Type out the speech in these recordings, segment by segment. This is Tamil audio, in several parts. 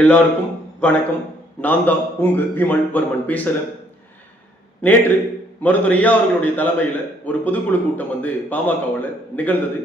எல்லாருக்கும் வணக்கம். நான் தான் உங்கு விமல் வர்மன் பேசுறேன். நேற்று மருத்துவர் ஐயா அவர்களுடைய தலைமையில் ஒரு பொதுக்குழு கூட்டம் வந்து பாமகவில் நிகழ்ந்தது.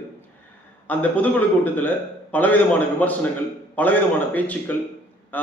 அந்த பொதுக்குழு கூட்டத்தில் பலவிதமான விமர்சனங்கள் பலவிதமான பேச்சுக்கள்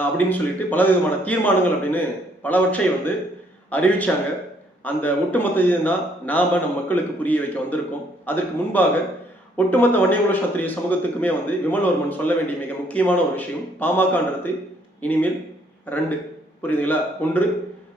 அப்படின்னு சொல்லிட்டு பலவிதமான தீர்மானங்கள் அப்படின்னு பலவற்றை வந்து அறிவிச்சாங்க. அந்த ஒட்டுமொத்த தான் நாம் நம் மக்களுக்கு புரிய வைக்க வந்திருக்கோம். அதற்கு முன்பாக ஒட்டுமொத்த வன்னியகுல சத்திரிய சமூகத்துக்குமே வந்து விமல்வர்மன் சொல்ல வேண்டிய மிக முக்கியமான ஒரு விஷயம் பாமகன்றது இனிமேல் ரெண்டு புரியுதுங்களா? ஒன்று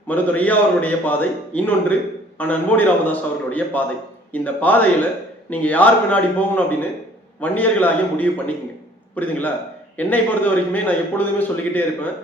மருத்துவர் ஐயா அவர்களுடைய பாதை இன்னொன்று அண்ணன் அன்போனி ராமதாஸ் அவர்களுடைய பாதை. இந்த பாதையில நீங்க யார் பின்னாடி போகணும் அப்படின்னு வன்னியர்களாகிய முடிவு பண்ணிக்கங்க. புரியுதுங்களா? என்னை பொறுத்த வரைக்குமே நான் எப்பொழுதுமே சொல்லிக்கிட்டே இருப்பேன்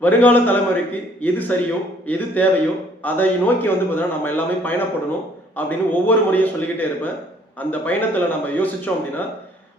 வருங்கால தலைமுறைக்கு எது சரியோ எது தேவையோ அதை நோக்கி வந்து பார்த்தீங்கன்னா நம்ம எல்லாமே பயணப்படணும் அப்படின்னு ஒவ்வொரு முறையும் சொல்லிக்கிட்டே இருப்பேன். அந்த பயணத்துல நம்ம யோசிச்சோம் அப்படின்னா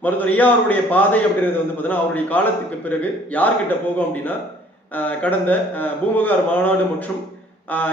மருத்துவர் ஐயா அவருடைய பாதை அப்படிங்கிறது வந்து பார்த்தீங்கன்னா அவருடைய காலத்துக்கு பிறகு யார்கிட்ட போகும் அப்படின்னா கடந்த பூம்புகார் மாநாடு மற்றும்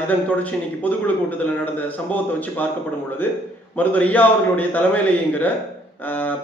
இதன் தொடர்ச்சி இன்னைக்கு பொதுக்குழு கூட்டத்தில் நடந்த சம்பவத்தை வச்சு பார்க்கப்படும் பொழுது மருத்துவர் ஐயா அவர்களுடைய தலைமையிலேங்கிற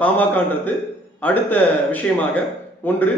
பாமகன்றது அடுத்த விஷயமாக ஒன்று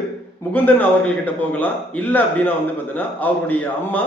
முகுந்தன் அவர்கள்கிட்ட போகலாம். இல்லை அப்படின்னா வந்து பார்த்தீங்கன்னா அவருடைய அம்மா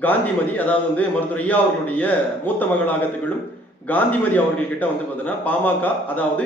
காந்திமதி அதாவது வந்து மருத்துவர் ஐயா அவர்களுடைய மூத்த மகளாக திகழும் காந்திமதி அவர்கள்கிட்ட வந்து பார்த்தீங்கன்னா பாமக அதாவது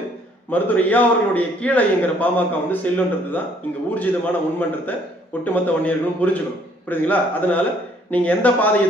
மருத்துவர் ஐயா அவர்களுடைய கீழே இயங்குற பாமக வந்து செல்லுன்றது தான் இங்க ஊர்ஜிதமான உண்மன்றத்தை ஒட்டுமொத்த வன்னியர்களும் புரிஞ்சுக்கணும். புரியுதுங்களா? அதனால நீங்க எந்த பாதையை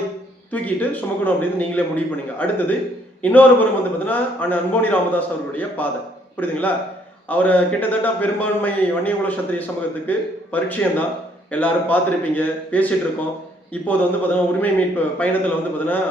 தூக்கிட்டு சுமக்கணும் அப்படின்னு நீங்களே முடிவு பண்ணுங்க. அடுத்தது இன்னொரு புறம் வந்து பார்த்தீங்கன்னா அண்ணன் அன்போனி ராமதாஸ் அவர்களுடைய பாதை. புரியுதுங்களா? அவரை கிட்டத்தட்ட பெரும்பான்மை வன்னியகுல சத்திரிய சமூகத்துக்கு பரிச்சயம் தான் எல்லாரும் பார்த்துருப்பீங்க பேசிட்டு இருக்கோம். இப்போது வந்து பார்த்தீங்கன்னா உரிமை மீட்பு பயணத்தில் வந்து பார்த்தீங்கன்னா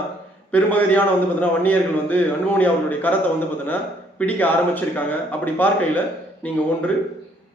பெரும்பகுதியான வந்து பார்த்தீங்கன்னா வன்னியர்கள் வந்து அன்போனி அவர்களுடைய கரத்தை வந்து பார்த்தீங்கன்னா பிடிக்க ஆரம்பிச்சிருக்காங்க. அப்படி பார்க்கையில் நீங்கள் ஒன்று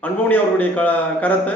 அன்போனி அவர்களுடைய க கரத்தை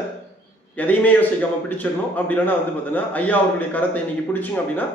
எதையுமே யோசிக்காமல் பிடிச்சிடணும். அப்படி இல்லைன்னா வந்து பார்த்தீங்கன்னா ஐயா அவர்களுடைய கரத்தை இன்னைக்கு பிடிச்சிங்க அப்படின்னா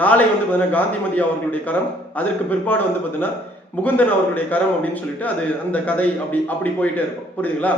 நாளை வந்து பார்த்தீங்கன்னா காந்திமதி அவர்களுடைய கரம் அதற்கு பிற்பாடு வந்து பார்த்தீங்கன்னா முகுந்தன் அவர்களுடைய கரம் அப்படின்னு சொல்லிட்டு அது அந்த கதை அப்படி அப்படி போயிட்டே இருக்கும். புரியுதுங்களா?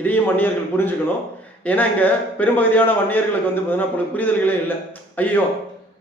இதையும் வன்னியர்கள் புரிஞ்சுக்கணும். ஏன்னா இங்கே பெரும்பகுதியான வன்னியர்களுக்கு வந்து பார்த்தீங்கன்னா புரிதல்களே இல்லை. ஐயோ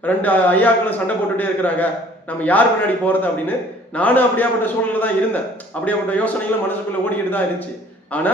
ரெண்டு ஐயாக்களும் சண்டை போட்டுட்டே இருக்கிறாங்க. நம்ம யார் பின்னாடி போறது அப்படின்னு? நானும் அப்படியாப்பட்ட சூழல்ல தான் இருந்தேன். அப்படியாப்பட்ட யோசனைகளும் மனசுக்குள்ள ஓடிக்கிட்டு தான் இருந்துச்சு. ஆனா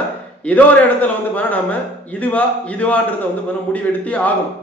ஏதோ ஒரு இடத்துல வந்து பார்த்தா நாம இதுவா இதுவான்றத வந்து பார்த்தா முடிவெடுத்தே ஆகும் ஆகணும்.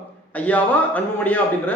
ஐயாவா அன்புமணியா அப்படின்ற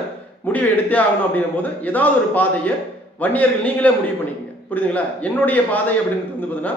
முடிவை எடுத்தே ஆகணும் அப்படிங்கும் போது ஏதாவது ஒரு பாதையை வன்னியர்கள் நீங்களே முடிவு பண்ணிக்கங்க. புரியுதுங்களா? என்னுடைய பாதை அப்படின்றது வந்து பார்த்தீங்கன்னா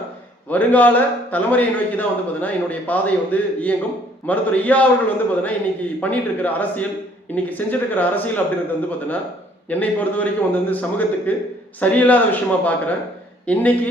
வருங்கால தலைமுறையை நோக்கி தான் வந்து பார்த்தீங்கன்னா என்னுடைய பாதை வந்து இயங்கும். மருத்துவர் ஐயா அவர்கள் வந்து பார்த்தீங்கன்னா இன்னைக்கு பண்ணிட்டு இருக்கிற அரசியல் இன்னைக்கு செஞ்சிருக்கிற அரசியல் அப்படின்றது வந்து பார்த்தீங்கன்னா என்னை பொறுத்த வரைக்கும் வந்து வந்து சமூகத்துக்கு சரியில்லாத விஷயமா பார்க்குறேன் இன்னைக்கு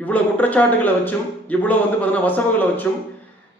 இவ்வளோ குற்றச்சாட்டுகளை வச்சும் இவ்வளோ வந்து பார்த்தீங்கன்னா வசவுகளை வச்சும்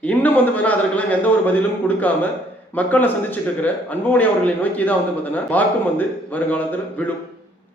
இன்னும் வந்து பார்த்தீங்கன்னா அதற்கெல்லாம் எந்த ஒரு பதிலும் கொடுக்காம மக்களை சந்திச்சுட்டு இருக்கிற அன்புமணி அவர்களை நோக்கி தான் வந்து பார்த்தீங்கன்னா வாக்கும் வந்து வருங்காலத்தில் விழும்.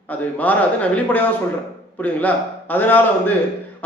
அது மாறாது. நான் வெளிப்படையாக தான் சொல்கிறேன் புரியுதுங்களா? அதனால வந்து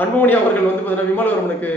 அன்புமணி அவர்கள் வந்து பார்த்தீங்கன்னா விமலவர்மனுக்கு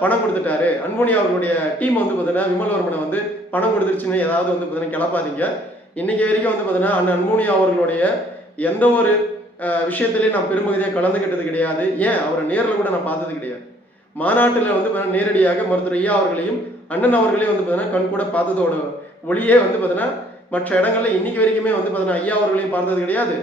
பணம் கொடுத்துட்டாரு. அன்போனியா அவர்களுடைய டீம் வந்து பார்த்தீங்கன்னா விமலவர்மனை வந்து பணம் கொடுத்துருச்சுன்னு ஏதாவது வந்து பார்த்தீங்கன்னா கிளப்பாதீங்க. இன்னைக்கு வரைக்கும் வந்து பார்த்தீங்கன்னா அண்ணன் அன்போனியா அவர்களுடைய எந்த ஒரு விஷயத்திலையும் நான் பெரும்பகுதியாக கலந்துக்கிட்டது கிடையாது. ஏன்? அவரை நேரில் கூட நான் பார்த்தது கிடையாது. மாநாட்டில் வந்து பார்த்தீங்கன்னா நேரடியாக மருத்துவர் ஐயா அவர்களையும் அண்ணன் அவர்களையும் வந்து பார்த்தீங்கன்னா கண் கூட பார்த்ததோட ஒளியே வந்து பார்த்தீங்கன்னா மற்ற இடங்கள்ல இன்னைக்கு வரைக்குமே வந்து பார்த்தீங்கன்னா ஐயா அவர்களையும் பார்த்தது கிடையாது.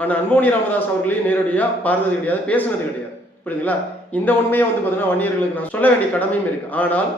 ஆனால் அன்போனி ராமதாஸ் அவர்களையும் நேரடியாக பார்த்தது கிடையாது பேசுனது கிடையாது. புரியுதுங்களா? இந்த உண்மையை வந்து பார்த்தீங்கன்னா வன்னியர்களுக்கு நான் சொல்ல வேண்டிய கடமையும் இருக்கு. ஆனால்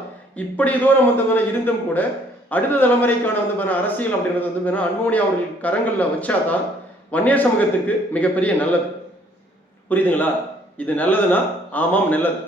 இப்படி தூரம் வந்து இருந்தும் கூட அடுத்த தலைமுறைக்கான வந்து பார்த்தீங்கன்னா அரசியல் அப்படின்றது வந்து பார்த்தீங்கன்னா அன்போனி அவர்கள் கரங்களில் வச்சாதான் வன்னியர் சமூகத்துக்கு மிகப்பெரிய நல்லது. புரியுதுங்களா? இது நல்லதுன்னா ஆமாம் நல்லது.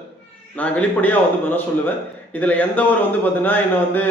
நான் வெளிப்படையாக வந்து பார்த்தீங்கன்னா சொல்லுவேன். இதில் எந்த ஒரு வந்து பார்த்தீங்கன்னா என்னை வந்து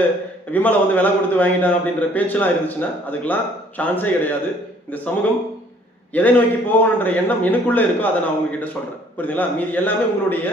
விமலை வந்து விலை கொடுத்து வாங்கிட்டாங்க அப்படின்ற பேச்செல்லாம் இருந்துச்சுன்னா அதுக்கெல்லாம் சான்ஸே கிடையாது. இந்த சமூகம் எதை நோக்கி போகணுன்ற எண்ணம் எனக்குள்ளே இருக்கோ அதை நான் உங்ககிட்ட சொல்கிறேன் புரியுதுங்களா? மீதி எல்லாமே உங்களுடைய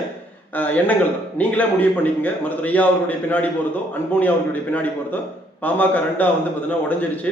எண்ணங்கள் தான். நீங்களே முடிவு பண்ணிக்கோங்க. மருத்துவர் ஐயா அவர்களுடைய பின்னாடி போகிறதோ அன்போனி அவர்களுடைய பின்னாடி போகிறதோ பாமக ரெண்டாக வந்து பார்த்தீங்கன்னா உடஞ்சிடுச்சு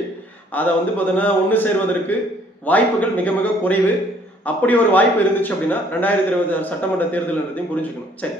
அதை வந்து பார்த்தீங்கன்னா ஒன்று சேர்வதற்கு வாய்ப்புகள் மிக மிக குறைவு. அப்படி ஒரு வாய்ப்பு இருந்துச்சு அப்படின்னா ரெண்டாயிரத்தி இருபத்தி ஆறு சட்டமன்ற தேர்தல்ன்றதையும் புரிஞ்சுக்கணும். சரி.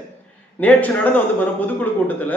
நேற்று நடந்த வந்து பார்த்தீங்கன்னா பொதுக்குழு கூட்டத்தில்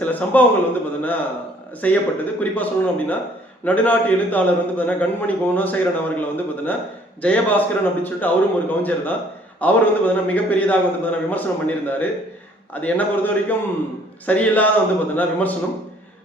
சில சம்பவங்கள் வந்து பார்த்தீங்கன்னா செய்யப்பட்டது. குறிப்பாக சொல்லணும் அப்படின்னா நடுநாட்டு எழுத்தாளர் வந்து பார்த்தீங்கன்னா கண்மணி குணசேகரன் அவர்களை வந்து பார்த்தீங்கன்னா ஜெயபாஸ்கரன் அப்படின்னு சொல்லிட்டு அவரும் ஒரு கவிஞர் தான் அவர் வந்து பார்த்தீங்கன்னா மிகப்பெரியதாக வந்து பார்த்தீங்கன்னா விமர்சனம் பண்ணியிருந்தாரு அது என்னை பொறுத்த வரைக்கும் சரியில்லாத வந்து பார்த்தீங்கன்னா விமர்சனம்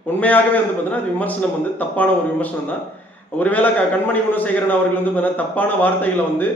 உண்மையாகவே வந்து பார்த்தீங்கன்னா அது விமர்சனம் வந்து தப்பான ஒரு விமர்சனம் தான் ஒருவேளை க கண்மணி குணசேகரன் அவர்கள் வந்து பார்த்தீங்கன்னா தப்பான வார்த்தைகளை வந்து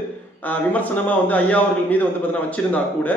விமர்சனமாக வந்து ஐயா அவர்கள் மீது வந்து பார்த்தீங்கன்னா வச்சிருந்தா கூட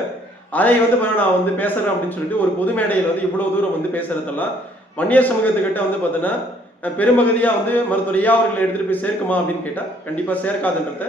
அதை வந்து நான் வந்து பேசுறேன் அப்படின்னு சொல்லிட்டு ஒரு பொது மேடையில் வந்து இவ்வளவு தூரம் வந்து பேசுறதெல்லாம் வன்னியர் சமூகத்துக்கிட்ட வந்து பார்த்தீங்கன்னா பெரும்பகுதியாக வந்து மருத்துவர் ஐயா அவர்களை எடுத்துகிட்டு போய் சேர்க்குமா அப்படின்னு கேட்டால் கண்டிப்பாக சேர்க்காதுன்றத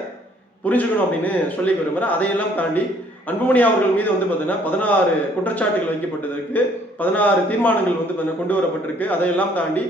புரிஞ்சுக்கணும் அப்படின்னு சொல்லி விரும்புகிறேன் அதையெல்லாம் தாண்டி அன்புமணி அவர்கள் மீது வந்து பார்த்தீங்கன்னா பதினாறு குற்றச்சாட்டுகள் வைக்கப்பட்டதற்கு பதினாறு தீர்மானங்கள் வந்து பார்த்தீங்கன்னா கொண்டு வரப்பட்டிருக்கு. அதையெல்லாம் தாண்டி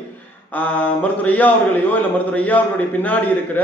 மருத்துவர் ஐயா அவர்களையோ இல்லை மருத்துவர் ஐயா அவர்களுடைய பின்னாடி இருக்கிற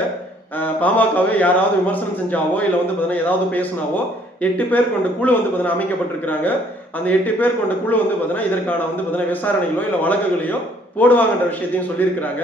பாமகவை யாராவது விமர்சனம் செஞ்சாவோ இல்லை வந்து பார்த்தீங்கன்னா ஏதாவது பேசினாவோ எட்டு பேர் கொண்ட குழு வந்து பார்த்தீங்கன்னா அமைக்கப்பட்டிருக்கிறாங்க. அந்த எட்டு பேர் கொண்ட குழு வந்து பார்த்தீங்கன்னா இதற்கான வந்து பார்த்தீங்கன்னா விசாரணைகளோ இல்லை வழக்குகளையோ போடுவாங்கன்ற விஷயத்தையும் சொல்லியிருக்கிறாங்க.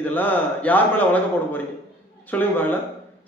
இதெல்லாம் யார் மேலே வழக்கு போட போறீங்க? சொல்லுங்க பார்க்கலாம்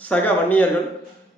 சக வன்னியர்கள்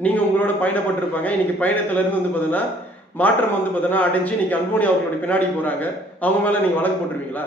நீங்கள் உங்களோட பயணப்பட்டிருப்பாங்க. இன்னைக்கு பயணத்துல இருந்து வந்து பார்த்தீங்கன்னா மாற்றம் வந்து பார்த்தீங்கன்னா அடைஞ்சு இன்னைக்கு அன்போனி அவர்களுடைய பின்னாடி போகிறாங்க அவங்க மேலே நீங்கள் வழக்கு போட்டுருவீங்களா?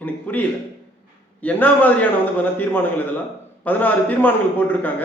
எனக்கு புரியல. என்ன மாதிரியான வந்து பார்த்தீங்கன்னா தீர்மானங்கள் இதெல்லாம்? பதினாறு தீர்மானங்கள் போட்டிருக்காங்க.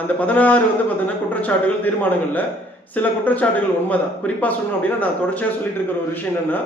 அந்த பதினாறு வந்து பார்த்தீங்கன்னா குற்றச்சாட்டுகள் தீர்மானங்களில் சில குற்றச்சாட்டுகள் உண்மைதான். குறிப்பாக சொல்லணும் அப்படின்னா நான் தொடர்ச்சியாக சொல்லிட்டு இருக்கிற ஒரு விஷயம் என்னன்னா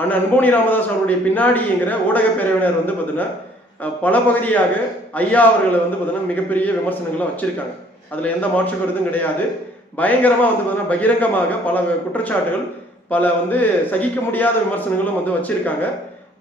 ஆனால் அன்போனி ராமதாஸ் அவருடைய பின்னாடிங்கிற ஊடக பிரிவினர் வந்து பார்த்தீங்கன்னா பல பகுதியாக ஐயா அவர்களை வந்து பார்த்தீங்கன்னா மிகப்பெரிய விமர்சனங்களை வச்சிருக்காங்க. அதில் எந்த மாற்று கருத்தும் கிடையாது. பயங்கரமாக வந்து பார்த்தீங்கன்னா பகிரங்கமாக பல குற்றச்சாட்டுகள் பல வந்து சகிக்க முடியாத விமர்சனங்களும் வந்து வச்சிருக்காங்க.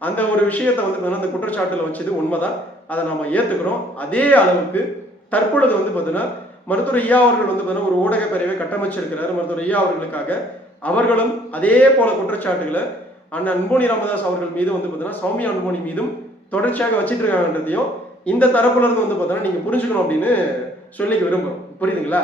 அந்த ஒரு விஷயத்தை வந்து பார்த்தீங்கன்னா அந்த குற்றச்சாட்டில் வச்சது உண்மைதான். அதை நம்ம ஏற்றுக்கிறோம் அதே அளவுக்கு தற்பொழுது வந்து பார்த்தீங்கன்னா மருத்துவர் ஐயா அவர்கள் வந்து பார்த்தீங்கன்னா ஒரு ஊடக பிரிவை கட்டமைச்சிருக்கிறார். மருத்துவர் ஐயா அவர்களுக்காக அவர்களும் அதே போல குற்றச்சாட்டுகளை அண்ணன் அன்போனி ராமதாஸ் அவர்கள் மீது வந்து பார்த்தீங்கன்னா சௌமியா அன்போனி மீதும் தொடர்ச்சியாக வச்சுட்டு இருக்காங்கன்றதையும் இந்த தரப்புல இருந்து வந்து பார்த்தோன்னா நீங்கள் புரிஞ்சுக்கணும் அப்படின்னு சொல்லிக்க விரும்புகிறோம் புரியுதுங்களா?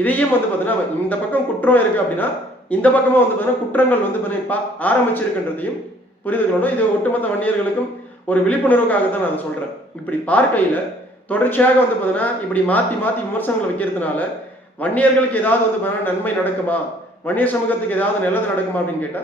இதையும் வந்து பார்த்தீங்கன்னா இந்த பக்கம் குற்றம் இருக்கு அப்படின்னா இந்த பக்கமாக வந்து பார்த்தீங்கன்னா குற்றங்கள் வந்து பார்த்தீங்கன்னா பா- ஆரம்பிச்சிருக்குன்றதையும் புரிந்து கொள்ளணும் இது ஒட்டுமொத்த வன்னியர்களுக்கும் ஒரு விழிப்புணர்வுக்காக தான் நான் அதை சொல்றேன். இப்படி பார்க்கையில தொடர்ச்சியாக வந்து பார்த்தீங்கன்னா இப்படி மாத்தி மாத்தி விமர்சனங்களை வைக்கிறதுனால வன்னியர்களுக்கு ஏதாவது வந்து பார்த்தீங்கன்னா நன்மை நடக்குமா? வன்னியர் சமூகத்துக்கு ஏதாவது நல்லது நடக்குமா அப்படின்னு கேட்டா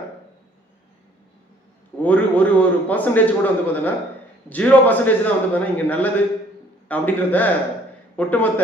ஒரு ஒரு ஒரு பர்சன்டேஜ் கூட வந்து பார்த்தீங்கன்னா ஜீரோ பர்சன்டேஜ் தான் வந்து பார்த்தீங்கன்னா இங்கே நல்லது அப்படின்றத ஒட்டுமொத்த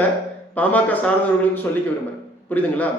பாமக சார்ந்தவர்களுக்கு சொல்லிக்க விரும்புகிறேன் புரியுதுங்களா?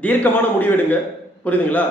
தீர்க்கமான முடிவெடுங்க. புரியுதுங்களா?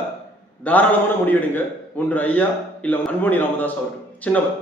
தாராளமான முடிவெடுங்க. ஒன்று ஐயா இல்லை அன்போனி ராமதாஸ் அவர்கள். சின்னவர்.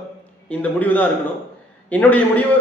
இந்த முடிவு தான் இருக்கணும். என்னுடைய முடிவு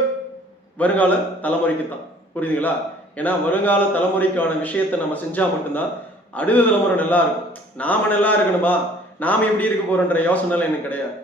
வருங்கால தலைமுறைக்கு தான். புரியுதுங்களா? ஏன்னா வருங்கால தலைமுறைக்கான விஷயத்தை நம்ம செஞ்சால் மட்டும்தான் அடுத்த தலைமுறை நல்லா இருக்கும். நாம நல்லா இருக்கணுமா? நாம் எப்படி இருக்க போறோன்ற யோசனைலாம் எனக்கு கிடையாது.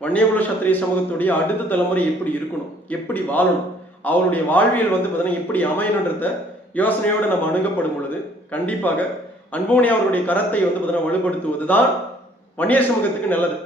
வன்னியகுல சத்திரிய சமூகத்துடைய அடுத்த தலைமுறை எப்படி இருக்கணும்? எப்படி வாழணும்? அவருடைய வாழ்வியல் வந்து பார்த்தீங்கன்னா எப்படி அமையணுன்றத யோசனையோடு நம்ம அணுகப்படும் பொழுது கண்டிப்பாக அன்போனி அவருடைய கரத்தை வந்து பார்த்தீங்கன்னா வலுப்படுத்துவது தான் வன்னியர் சமூகத்துக்கு நல்லது.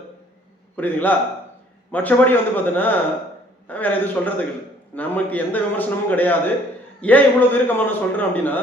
புரியுதுங்களா? மற்றபடி வந்து பார்த்தீங்கன்னா வேற எதுவும் சொல்றதுக்கு இல்லை. நமக்கு எந்த விமர்சனமும் கிடையாது. ஏன் இவ்வளவு தீர்க்கமா நான் சொல்றேன் அப்படின்னா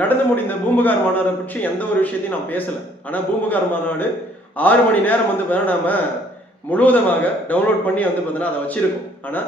நடந்து முடிந்த பூம்புகார் மாநாடை பற்றி எந்த ஒரு விஷயத்தையும் நான் பேசல. ஆனா பூம்புகார் மாநாடு ஆறு மணி நேரம் வந்து பார்த்தீங்கன்னா நாம முழுவதுமாக டவுன்லோட் பண்ணி வந்து பார்த்தீங்கன்னா அதை வச்சிருக்கோம். ஆனா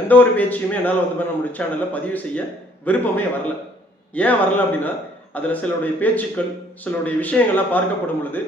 எந்த ஒரு பேச்சையுமே என்னால் வந்து பார்த்தீங்கன்னா நம்மளுடைய சேனல்ல பதிவு செய்ய விருப்பமே வரல. ஏன் வரல அப்படின்னா அதுல சிலருடைய பேச்சுக்கள் சிலருடைய விஷயங்கள்லாம் பார்க்கப்படும் பொழுது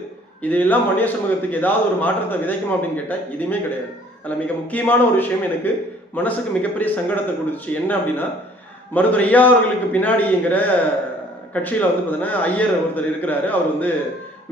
இதையெல்லாம் மனித சமூகத்துக்கு ஏதாவது ஒரு மாற்றத்தை விதைக்குமா அப்படின்னு கேட்டால் எதுவுமே கிடையாது. அதில் மிக முக்கியமான ஒரு விஷயம் எனக்கு மனசுக்கு மிகப்பெரிய சங்கடத்தை கொடுத்துச்சு. என்ன அப்படின்னா மருத்துவர் ஐயா அவர்களுக்கு பின்னாடிங்கிற கட்சியில் வந்து பார்த்தீங்கன்னா ஐயர் ஒருத்தர் இருக்கிறாரு. அவர் வந்து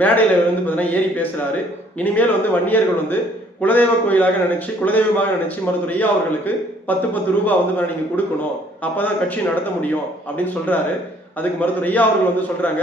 மேடையில் வந்து பார்த்தீங்கன்னா ஏறி பேசுகிறாரு இனிமேல் வந்து வன்னியர்கள் வந்து குலதெய்வ கோயிலாக நினைச்சு குலதெய்வமாக நினைச்சு மருத்துவர் ஐயா அவர்களுக்கு பத்து பத்து ரூபா வந்து நீங்கள் கொடுக்கணும். அப்போ தான் கட்சி நடத்த முடியும் அப்படின்னு சொல்கிறாரு அதுக்கு மருத்துவர் ஐயா அவர்கள் வந்து சொல்கிறாங்க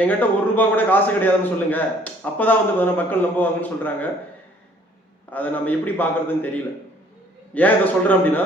என்கிட்ட ஒரு ரூபா கூட காசு கிடையாதுன்னு சொல்லுங்க. அப்பதான் வந்து பார்த்தீங்கன்னா மக்கள் நம்புவாங்கன்னு சொல்றாங்க. அதை நம்ம எப்படி பார்க்கறதுன்னு தெரியல. ஏன் இதை சொல்றேன் அப்படின்னா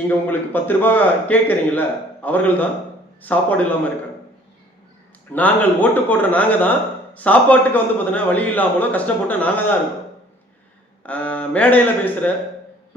இங்க உங்களுக்கு பத்து ரூபாய் கேட்கறீங்கல்ல அவர்கள் தான் சாப்பாடு இல்லாம இருக்காங்க. நாங்கள் ஓட்டு போடுற நாங்க தான் சாப்பாட்டுக்கு வந்து பார்த்தீங்கன்னா வழி இல்லாமலோ கஷ்டப்பட்டு நாங்க தான் இருக்கோம். மேடையில் மேடையில பேசுற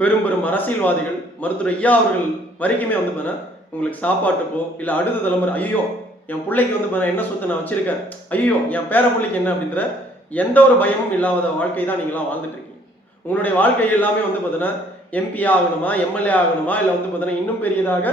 பெரும் பெரும் அரசியல்வாதிகள் மருத்துவர் ஐயா அவர்கள் வரைக்குமே வந்து பார்த்தீங்கன்னா உங்களுக்கு சாப்பாட்டுக்கோ இல்ல அடுத்த தலைமுறை ஐயோ என் பிள்ளைக்கு வந்து பார்த்தீங்கன்னா என்ன சொத்தை நான் வச்சிருக்கேன்? ஐயோ என் பேர பிள்ளைக்கு என்ன அப்படின்ற எந்த ஒரு பயமும் இல்லாத வாழ்க்கை தான் நீங்களாம் வாழ்ந்துட்டு இருக்கீங்க. உங்களுடைய வாழ்க்கை எல்லாமே வந்து பார்த்தீங்கன்னா எம்பி ஆகணுமா எம்எல்ஏ ஆகணுமா இல்லை வந்து பார்த்தீங்கன்னா இன்னும் பெரியதாக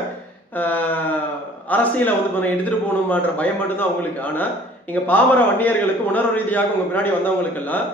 அரசியலை வந்து பார்த்தீங்கன்னா எடுத்துகிட்டு போகணுமான்ற பயம் மட்டும்தான் உங்களுக்கு ஆனால் இங்கே பாமர வன்னியர்களுக்கு உணர்வு ரீதியாக உங்கள் பின்னாடி வந்தவங்களுக்கெல்லாம்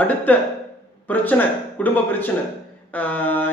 அடுத்த பிரச்சனை குடும்ப பிரச்சனை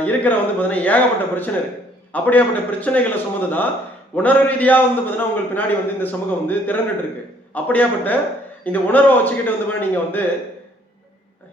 இருக்கிற வந்து பார்த்தீங்கன்னா ஏகப்பட்ட பிரச்சனை இருக்குது அப்படியாப்பட்ட பிரச்சனைகளை சுமந்து தான் உணர்வு ரீதியாக வந்து பார்த்தீங்கன்னா உங்களுக்கு பின்னாடி வந்து இந்த சமூகம் வந்து திரண்டுட்டு இருக்கு. அப்படியாப்பட்ட இந்த உணர்வை வச்சுக்கிட்டு வந்து நீங்கள் வந்து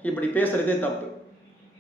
இப்படி பேசுறதே தப்பு.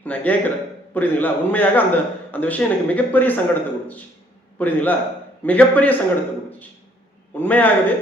நான் கேட்குறேன் புரியுதுங்களா? உண்மையாக அந்த அந்த விஷயம் எனக்கு மிகப்பெரிய சங்கடத்தை கொடுத்துச்சு. புரியுதுங்களா? மிகப்பெரிய சங்கடத்தை கொடுத்துச்சு. உண்மையாகவே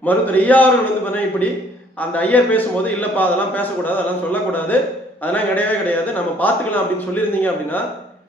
மருத்துவர் ஐயா அவர்கள் வந்து பார்த்தீங்கன்னா இப்படி அந்த ஐயர் பேசும்போது இல்லைப்பா அதெல்லாம் பேசக்கூடாது அதெல்லாம் சொல்லக்கூடாது அதெல்லாம் கிடையவே கிடையாது நம்ம பார்த்துக்கலாம் அப்படின்னு சொல்லியிருந்தீங்க அப்படின்னா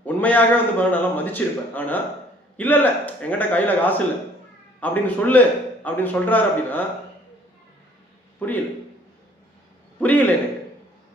உண்மையாகவே வந்து நல்லா மதிச்சிருப்பேன். ஆனால் இல்லை இல்லை என்கிட்ட கையில் காசு இல்லை. அப்படின்னு சொல்லு அப்படின்னு சொல்கிறாரு அப்படின்னா புரியல. புரியல எனக்கு.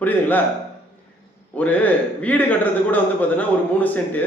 புரியுதுங்களா? ஒரு வீடு கட்டுறது கூட வந்து பார்த்தீங்கன்னா ஒரு மூணு சென்ட்டு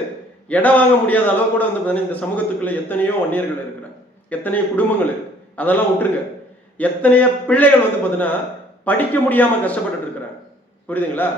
இடம் வாங்க முடியாத அளவு கூட வந்து பார்த்தீங்கன்னா இந்த சமூகத்துக்குள்ள எத்தனையோ வன்னியர்கள் இருக்கிறாங்க. எத்தனையோ குடும்பங்கள் இருக்கு. அதெல்லாம் விட்டுருங்க. எத்தனையோ பிள்ளைகள் வந்து பார்த்தீங்கன்னா படிக்க முடியாமல் கஷ்டப்பட்டுட்டு இருக்கிறாங்க. புரியுதுங்களா?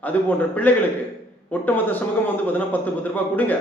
அது போன்ற பிள்ளைகளுக்கு ஒட்டுமொத்த சமூகம் வந்து பார்த்தீங்கன்னா பத்து பத்து ரூபாய் கொடுங்க.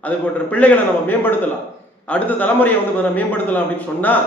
அது போன்ற பிள்ளைகளை நம்ம மேம்படுத்தலாம். அடுத்த தலைமுறையை வந்து பார்த்தீங்கன்னா மேம்படுத்தலாம் அப்படின்னு சொன்னால்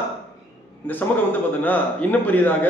இந்த சமூகம் வந்து பார்த்தீங்கன்னா இன்னும் பெரியதாக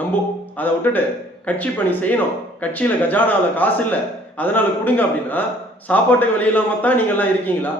நம்பும். அதை விட்டுட்டு கட்சி பணி செய்யணும். கட்சியில கஜானால காசு இல்லை. அதனால கொடுங்க அப்படின்னா சாப்பாட்டுக்கு வழி தான் நீங்க எல்லாம் இருக்கீங்களா?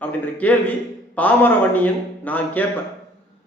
அப்படின்ற கேள்வி பாமர வன்னியன் நான் கேட்பேன்.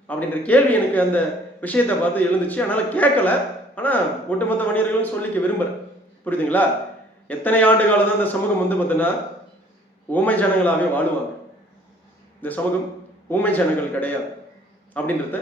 அப்படின்ற கேள்வி எனக்கு அந்த விஷயத்தை பார்த்து எழுந்துச்சு. அதனால கேட்கல. ஆனா ஒட்டுமொத்த வன்னியர்களும் சொல்லிக்க விரும்புறேன். புரியுதுங்களா? எத்தனை ஆண்டு காலம் தான் இந்த சமூகம் வந்து பார்த்தீங்கன்னா ஊமை ஜனங்களாகவே வாழுவாங்க. இந்த சமூகம் ஊமை ஜனங்கள் கிடையாது. அப்படின்றத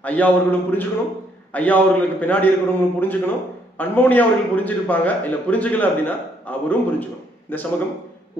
ஐயா அவர்களும் புரிஞ்சுக்கணும். ஐயா அவர்களுக்கு பின்னாடி இருக்கிறவங்களும் புரிஞ்சுக்கணும். அன்போனி அவர்கள் புரிஞ்சிருப்பாங்க இல்லை புரிஞ்சுக்கல அப்படின்னா அவரும் புரிஞ்சுக்கணும். இந்த சமூகம்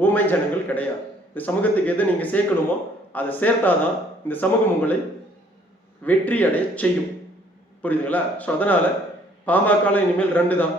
ஊமை ஜனங்கள் கிடையாது. இந்த சமூகத்துக்கு எது நீங்கள் சேர்க்கணுமோ அதை சேர்த்தாதான் இந்த சமூகம் உங்களை வெற்றி அடைய செய்யும். புரியுதுங்களா? ஸோ அதனால் பாமகவில் இனிமேல் ரெண்டு தான்.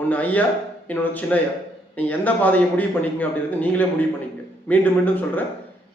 ஒன்று ஐயா இன்னொன்று சின்னையா. நீங்கள் எந்த பாதையை முடிவு பண்ணிக்கங்க அப்படின்றது நீங்களே முடிவு பண்ணிக்கங்க. மீண்டும் மீண்டும் சொல்கிறேன்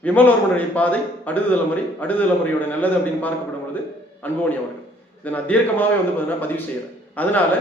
விமலவர்மனுடைய பாதை அடுத்த தலைமுறை அடுத்த தலைமுறையோட நல்லது அப்படின்னு பார்க்கப்படும் பொழுது அன்போனி அவர்கள். இதை நான் தீர்க்கமாகவே வந்து பார்த்தீங்கன்னா பதிவு செய்கிறேன் அதனால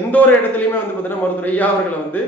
எந்த ஒரு இடத்துலையுமே வந்து பார்த்தீங்கன்னா மருத்துவர் ஐயா அவர்களை வந்து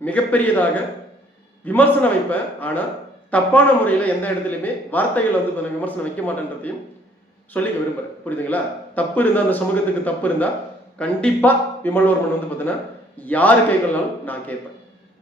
மிகப்பெரியதாக விமர்சனம் வைப்பேன் ஆனால் தப்பான முறையில் எந்த இடத்துலையுமே வார்த்தைகள் வந்து பார்த்தீங்கன்னா விமர்சனம் வைக்க மாட்டேன்றதையும் சொல்லிக்க விரும்புகிறேன் புரியுதுங்களா? தப்பு இருந்தால் அந்த சமூகத்துக்கு தப்பு இருந்தால் கண்டிப்பாக விமல்வர்மன் வந்து பார்த்தீங்கன்னா யாரு கேட்கலனாலும் நான் கேட்பேன்.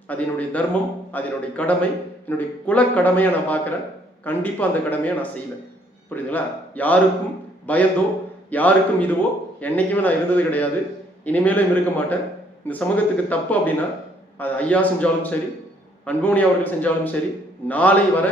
அது என்னுடைய தர்மம் அது என்னுடைய கடமை என்னுடைய குலக்கடமையை நான் பார்க்குறேன் கண்டிப்பாக அந்த கடமையை நான் செய்வேன். புரியுதுங்களா? யாருக்கும் பயந்தோ யாருக்கும் இதுவோ என்னைக்குமே நான் இருந்தது கிடையாது. இனிமேலும் இருக்க மாட்டேன். இந்த சமூகத்துக்கு தப்பு அப்படின்னா அது ஐயா செஞ்சாலும் சரி அன்போனி அவர்கள் செஞ்சாலும் சரி நாளை வர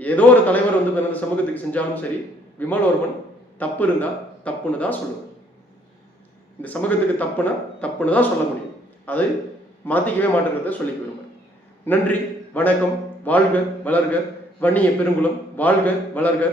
ஏதோ ஒரு தலைவர் வந்து இந்த சமூகத்துக்கு செஞ்சாலும் சரி விமலவர்மன் தப்பு இருந்தா தப்புன்னு தான் சொல்லுவேன். இந்த சமூகத்துக்கு தப்புனா தப்புன்னு தான் சொல்ல முடியும். அதை மாத்திக்கவே மாட்டேங்கிறத சொல்லிக்க விரும்புகிறேன் நன்றி வணக்கம் வாழ்க வளர்க வன்னிய பெருங்குளம் வாழ்க வளர்க.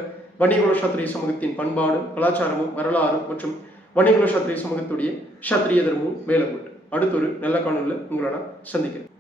வன்னியகுல சத்திரிய சமூகத்தின் பண்பாடும் கலாச்சாரமும் வரலாறும் மற்றும் வன்னியகுல சத்திரிய சமூகத்துடைய சத்திரிய தர்மம் மேலும் கொண்டு அடுத்தொரு நல்ல காணொலியில் உங்களை நான் சந்திக்கிறேன்.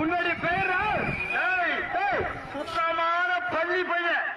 உன்னுடைய பெயர் சுத்தமான பள்ளி பையன்.